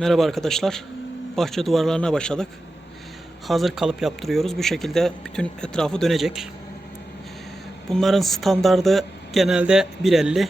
Merhaba arkadaşlar. Bahçe duvarlarına başladık. Hazır kalıp yaptırıyoruz. Bu şekilde bütün etrafı dönecek. Bunların standardı genelde 1.50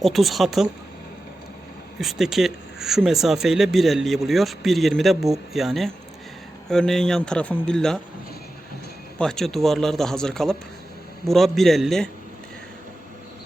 30 hatıl üstteki şu mesafeyle 1.50'yi buluyor. 1.20 de bu yani. Örneğin yan tarafın villa bahçe duvarları da hazır kalıp. Bura 1.50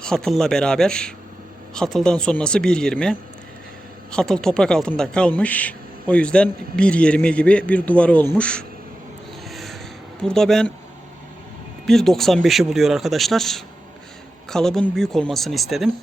hatılla beraber. Hatıldan sonrası 1.20. Hatıl toprak altında kalmış. O yüzden 1.20 gibi bir duvarı olmuş. Burada ben 1.95'i buluyor arkadaşlar. Kalıbın büyük olmasını istedim.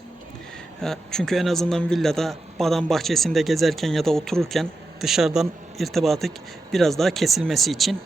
Ya, Çünkü en azından villada badam bahçesinde gezerken ya da otururken dışarıdan irtibatı biraz daha kesilmesi için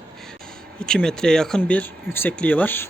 2 metreye yakın bir yüksekliği var.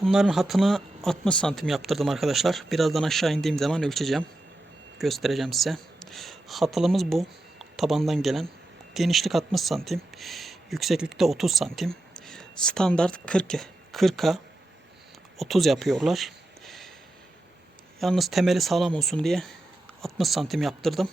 Bunların hatını 60 santim yaptırdım arkadaşlar. Birazdan aşağı indiğim zaman ölçeceğim. Göstereceğim size. Hatılımız bu. Tabandan gelen. Genişlik 60 santim. Yükseklikte 30 santim. Standart 40 40'a 30 yapıyorlar. Yalnız temeli sağlam olsun diye 60 santim yaptırdım.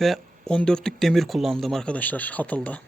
Ve 14'lük demir kullandım arkadaşlar hatılda.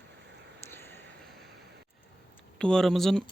Duvarımızın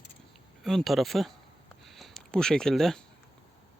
ön tarafı bu şekilde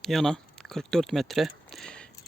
yana 44 metre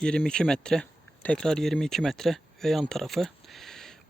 22 metre tekrar 22 metre ve yan tarafı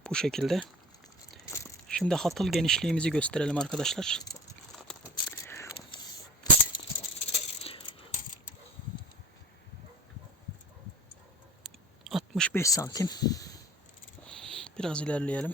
bu şekilde. Şimdi hatıl genişliğimizi gösterelim arkadaşlar. ...65 santim. Biraz ilerleyelim.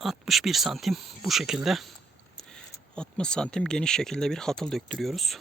61 santim bu şekilde 60 santim geniş şekilde bir hatıl döktürüyoruz.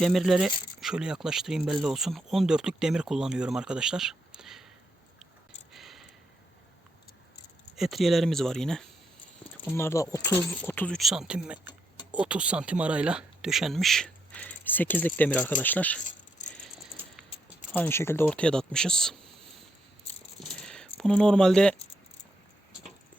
Demirleri şöyle yaklaştırayım belli olsun. 14'lük demir kullanıyorum arkadaşlar. Etriyelerimiz var yine. Bunlar da 30 33 santim mi? 30 santim arayla döşenmiş. 8'lik demir arkadaşlar. Aynı şekilde ortaya da atmışız. Bunu normalde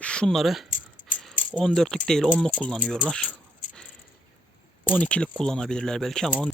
şunları 14'lük değil 10'luk kullanıyorlar. 12'lik kullanabilirler belki ama on...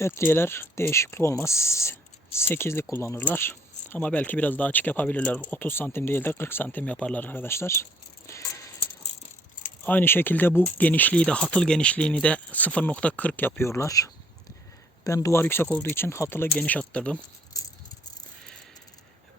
Etliyeler değişiklik olmaz. 8'lik kullanırlar. Ama belki biraz daha açık yapabilirler. 30 santim değil de 40 santim yaparlar arkadaşlar. Aynı şekilde bu genişliği de hatıl genişliğini de 0.40 yapıyorlar. Ben duvar yüksek olduğu için hatılı geniş attırdım.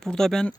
Burada ben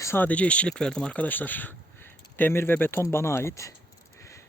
sadece işçilik verdim arkadaşlar. Demir ve beton bana ait.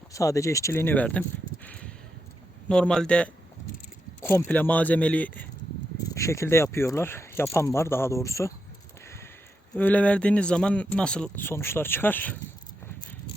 Sadece işçiliğini verdim. Normalde komple malzemeli şekilde yapıyorlar. Yapan var daha doğrusu. Öyle verdiğiniz zaman nasıl sonuçlar çıkar?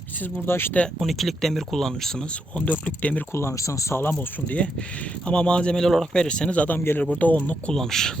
Siz burada işte 12'lik demir kullanırsınız. 14'lük demir kullanırsınız sağlam olsun diye. Ama malzemeli olarak verirseniz adam gelir burada 10'luk kullanır.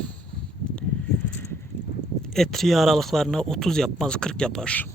Etriye aralıklarını 30 yapmaz 40 yapar.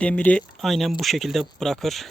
Demiri aynen bu şekilde bırakır.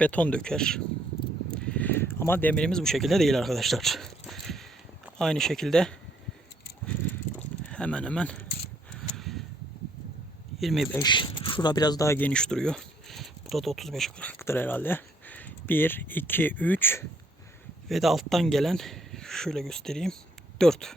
Beton döker. Ama demirimiz bu şekilde değil arkadaşlar. Aynı şekilde hemen hemen 25. Şura biraz daha geniş duruyor. Burada da 35 40'tır herhalde. 1, 2, 3 ve de alttan gelen şöyle göstereyim. 4.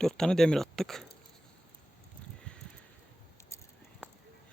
4 tane demir attık.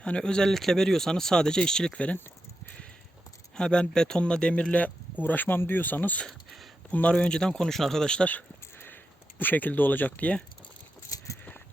Yani özellikle veriyorsanız sadece işçilik verin. Ha ben betonla demirle uğraşmam diyorsanız bunları önceden konuşun arkadaşlar. Bu şekilde olacak diye.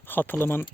Hatılımın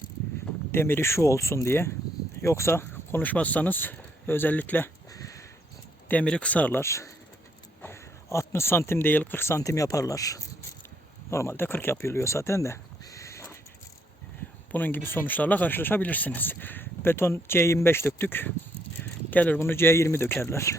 demiri şu olsun diye. Yoksa konuşmazsanız özellikle demiri kısarlar. 60 santim değil 40 santim yaparlar. Normalde 40 yapılıyor zaten de. Bunun gibi sonuçlarla karşılaşabilirsiniz. Beton C25 döktük. Gelir bunu C20 dökerler.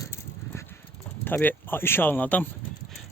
Tabi işe alan adam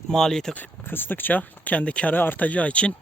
maliyeti kıstıkça kendi karı artacağı için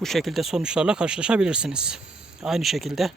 bu şekilde sonuçlarla karşılaşabilirsiniz. Aynı şekilde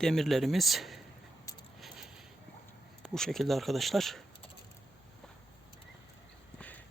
demirlerimiz bu şekilde arkadaşlar.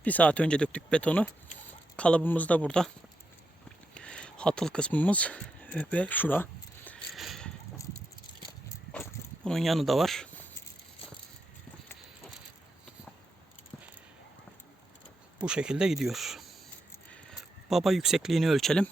Bir saat önce döktük betonu. Kalıbımız da burada. Hatıl kısmımız ve şura. Bunun yanı da var. Bu şekilde gidiyor. Baba yüksekliğini ölçelim.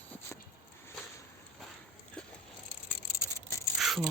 Şunu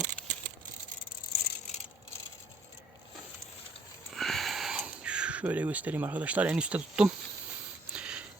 şöyle göstereyim arkadaşlar. En üstte tuttum.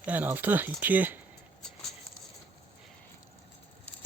En altı 2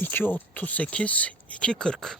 2.38 2.40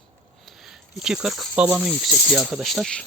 2.40 babanın yüksekliği arkadaşlar.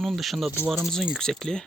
Onun dışında duvarımızın yüksekliği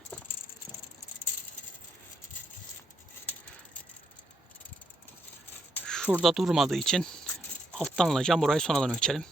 şurada durmadığı için alttan alacağım. Burayı sonradan ölçelim.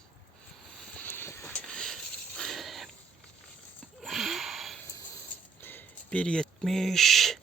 Bir yetmiş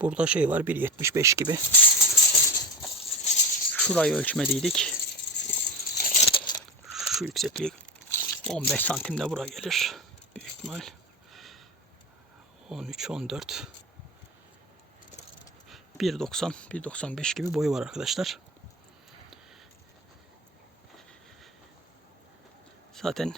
Burada şey var 1.75 gibi. Şurayı ölçmediydik. Şu yüksekliği 15 santimde buraya gelir. Büyük ihtimal. 13, 14. 1.90, 1.95 gibi boyu var arkadaşlar. Zaten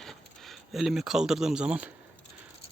elimi kaldırdığım zaman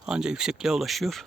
anca yüksekliğe ulaşıyor.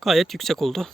Gayet yüksek oldu.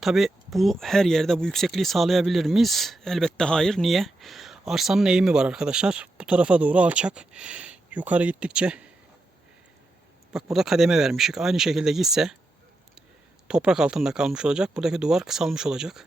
Tabi bu her yerde bu yüksekliği sağlayabilir miyiz? Elbette hayır. Niye? Arsanın eğimi var arkadaşlar. Bu tarafa doğru alçak. Yukarı gittikçe bak burada kademe vermişik. Aynı şekilde gitse toprak altında kalmış olacak. Buradaki duvar kısalmış olacak.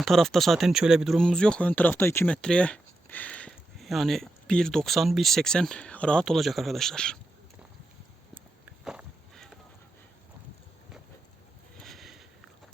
Ön tarafta zaten şöyle bir durumumuz yok. Ön tarafta 2 metreye yani 1.90 1.80 rahat olacak arkadaşlar.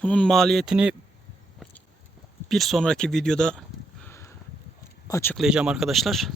Bunun maliyetini bir sonraki videoda açıklayacağım arkadaşlar.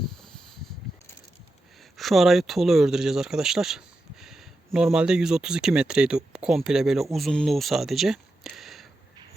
Şu arayı tuğla ördüreceğiz arkadaşlar. Normalde 132 metreydi komple böyle uzunluğu sadece.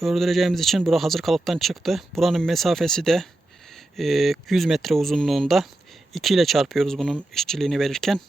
Ördüreceğimiz için bura hazır kalıptan çıktı. Buranın mesafesi de 100 metre uzunluğunda. 2 ile çarpıyoruz bunun işçiliğini verirken.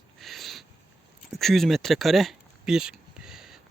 200 metrekare bir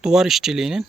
duvar işçiliğinin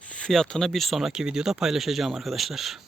fiyatını bir sonraki videoda paylaşacağım arkadaşlar.